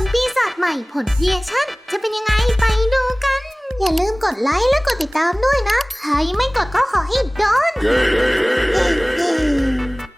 ลปีศาจใหม่ผลเรียชั่น จะเป็นยังไงไปดูกัน อย่าลืมกดไลค์และกดติดตามด้วยนะ ใครไม่กดก็ขอให้โดน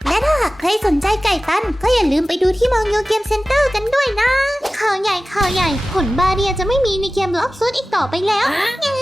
และถ้าหากใครสนใจไก่ตัน ก็อย่าลืมไปดูที่มองโยเกมเซ็นเตอร์กันด้วยนะ ข่าวใหญ่ข่าวใหญ่ ผลบาเรียจะไม่มีในเกมล็อกซุดอีกต่อไปแล้วเย้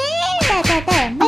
แต่แต่แต่ไม่ต้องตกใจ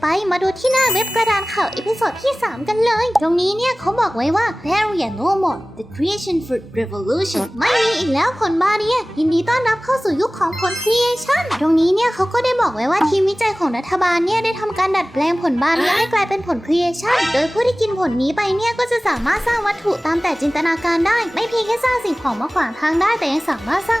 ไป มาดูที่หน้าเว็บกระดานข่าวอีพิโซดที่ 3 กันเลย ตรงนี้เนี่ยเขาบอกไว้ว่า Barrier No More The Creation Fruit Revolution ไม่มีอีกแล้วผลบาเรียยินดีต้อนรับเข้าสู่ยุคของผล Creation ตรงนี้เนี่ยเขาก็ได้บอกไว้ว่าทีมวิจัยของรัฐบาลเนี่ยได้ทำการดัดแปลงผลบาเรียให้กลายเป็นผล Creation โดยผู้ที่กินผลนี้ไปเนี่ยก็จะสามารถสร้างวัตถุตามแต่จินตนาการได้ ไม่เพียงแค่สร้างสิ่งของมาขวางทางได้แต่ยังสามารถสร้าง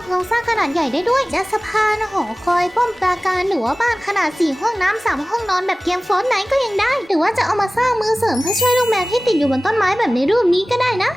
โครงสร้างขนาดใหญ่ได้ด้วยจะสะพานหอคอยป้อมปราการหรือว่าบ้านขนาด4ห้องน้ำสามห้องนอนแบบเกมฟอนไหนก็ยังได้ หรือว่าจะเอามาสร้างมือเสริมเพื่อช่วยลูกแมวที่ติดอยู่บนต้นไม้แบบในรูปนี้ก็ได้นะ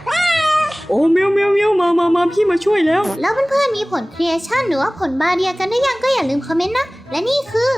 โอ้เมียวเมียวเมียวมามามาพี่มาช่วยแล้ว แล้วเพื่อนๆมีผล creation หรือว่าผลบาเรียกันหรือยังก็อย่าลืมคอมเมนต์นะ และนี่คือ